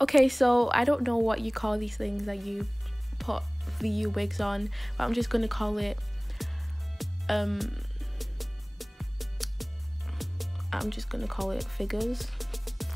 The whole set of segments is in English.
Okay, so I don't know what you call these things that you put VU wigs on, but I'm just gonna call it um I'm just gonna call it figures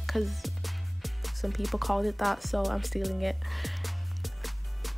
because some people called it that, so I'm stealing it.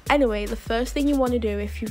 Anyway, the first thing you want to do if you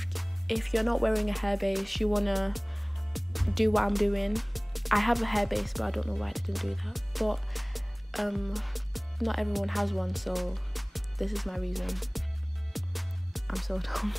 if you're not wearing a hair base, you want to do what I'm doing. I have a hair base, but I don't know why I didn't do that. But um not everyone has one, so this is my reason. I'm so dumb.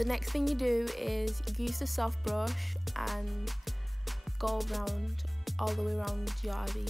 The next thing you do is use the soft brush and go around all the way around your avi.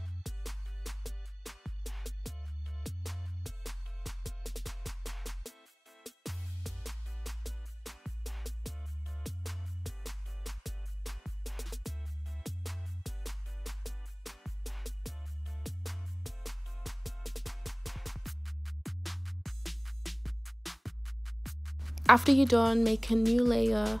After you're done, make a new layer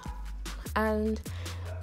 and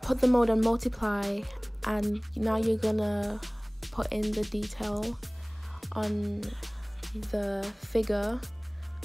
put the mode on multiply and now you're gonna put in the detail on the figure.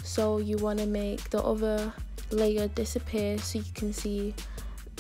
So you want to make the other layer disappear so you can see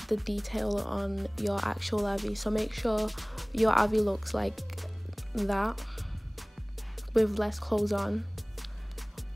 the detail on your actual avi. So make sure your avi looks like that with less clothes on.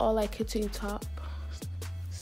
Or like a tube top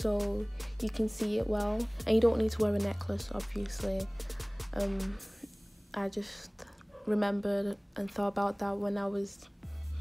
so you can see it well. And you don't need to wear a necklace obviously. Um, I just remembered and thought about that when I was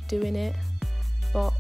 doing it. But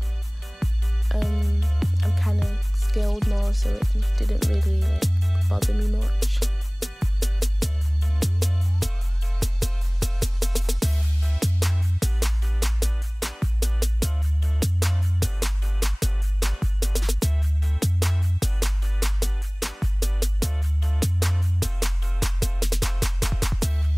um, I'm kind of skilled more so it didn't really like bother me much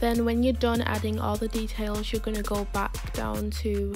then when you're done adding all the details you're going to go back down to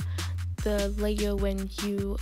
the layer when you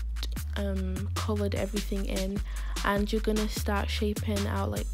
um, colored everything in and you're going to start shaping out like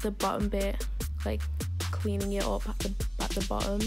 the bottom bit like cleaning it up at the at the bottom.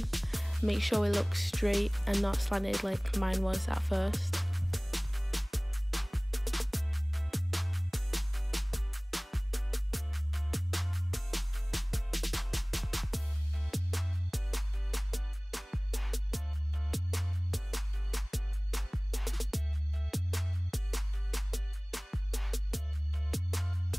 Make sure it looks straight and not slanted like mine was at first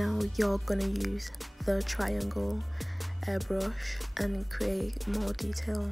now you're gonna use the triangle airbrush and create more detail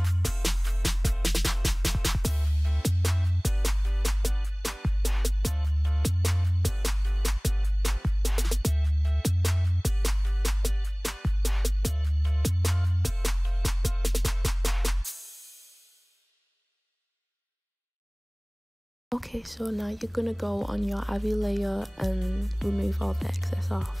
So now you're gonna go on your Avi layer and remove all the excess off.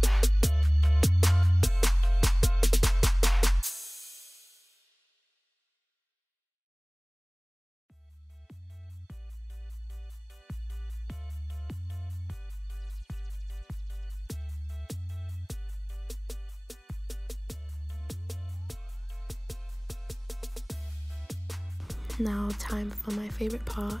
Now, time for my favorite part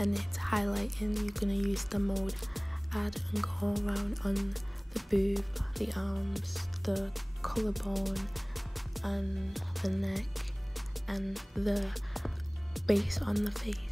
and it's highlighting you're gonna use the mode add and go around on the boob the arms the collarbone and the neck and the base on the face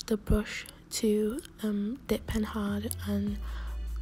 switch the brush to um, dip pen hard and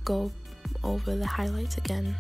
go over the highlights again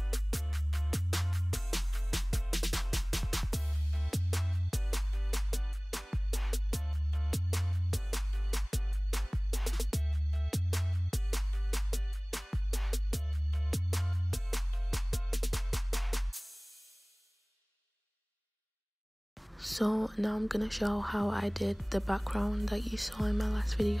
so now i'm gonna show how i did the background that you saw in my last video.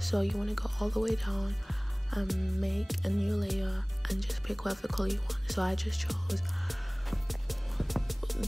So you want to go all the way down and make a new layer and just pick whatever color you want. So i just chose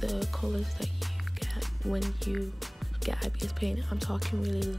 the colors that you get when you get IbisPaint i'm talking really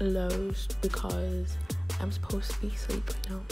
lows because i'm supposed to be asleep right now.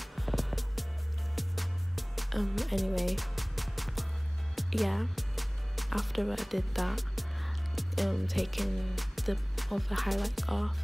Um anyway yeah after i did that um, taking the all the highlights off.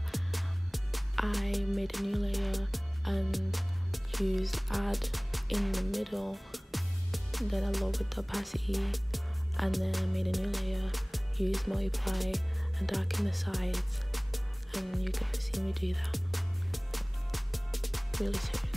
I made a new layer and used add in the middle then I lowered the opacity. And then I made a new layer used multiply and darken the sides. And you're gonna see me do that really soon